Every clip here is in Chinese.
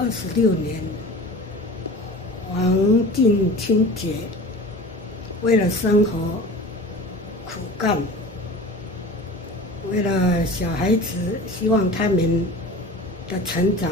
二十六年，环境清洁，为了生活苦干，为了小孩子，希望他们的成长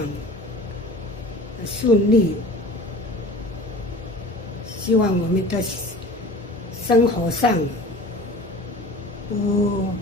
顺利，希望我们的生活上不。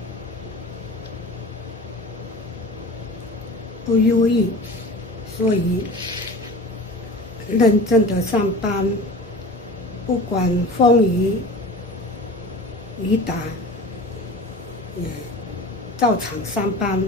不忧郁，所以认真的上班，不管风雨雨打，也照常上班。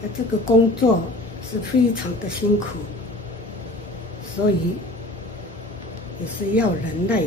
那这个工作是非常的辛苦，所以也是要忍耐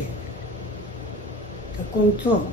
的工作。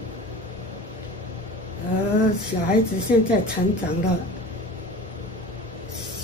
而小孩子现在成长了。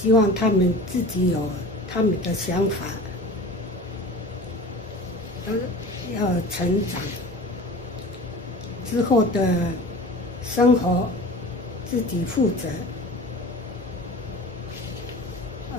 希望他们自己有他们的想法，要成长之后的生活自己负责，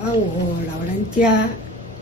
而我老人家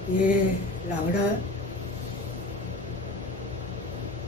也老了，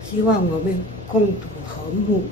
希望我们共度和睦。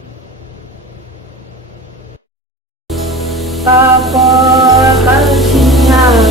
Apa kasihnya Nada.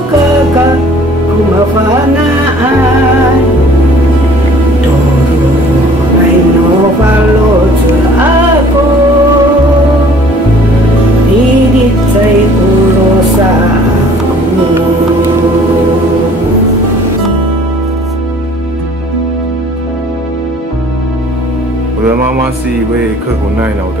我的妈妈是一位刻苦耐劳的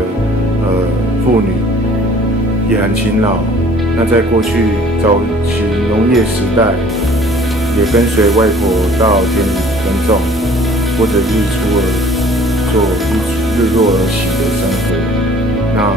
呃妇女，也很勤劳。那在过去早期农业时代，也跟随外婆到田里耕种，或者日出而作、日日落而息的生活。那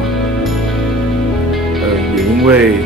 呃，也因为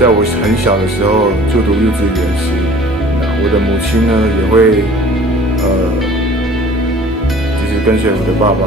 在我很小的时候就读幼稚园时，那我的母亲呢也会呃就是。跟随我的爸爸，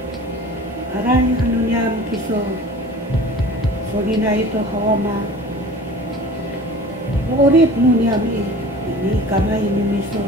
Maraming kanunyari kiso. So, hina ito, kawama. Uulit nunyari, hindi kamay ni miso.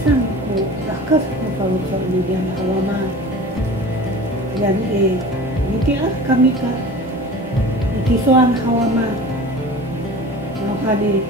San ko, lakas ko pangutsa ni Diyan, kawama. Yan eh, hindi ah, kami ka. Ikiso ang kawama. Nakali,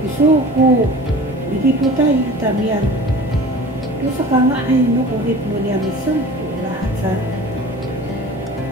iso ko, hindi po tayo itamiyan. Kasi ka nga miso sa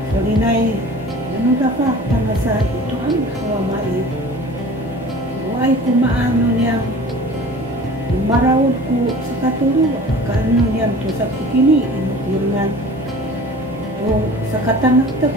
Solinay, ano dapat tanga sa ito ang hawamai. Ay kumaano niya marawod ko sa katulo, kaano niya to sa kikini, inutirngan. O sa katanagtag,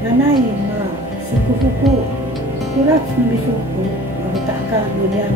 nanay ma sikufuku, kurat ng bisuko, marutak ka niya.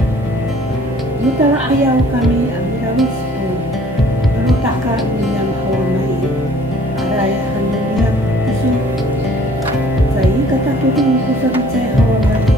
Nutara ayaw kami ang mirawis ko. Manutaka niyang 洗いはめになってしまった言い方ほどに細びちゃい方がいい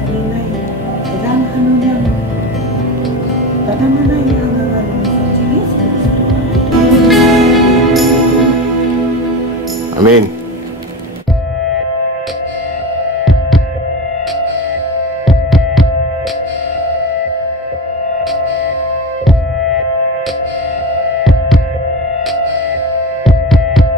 それがいい手段派の矢もバナナない派が悪い Amin.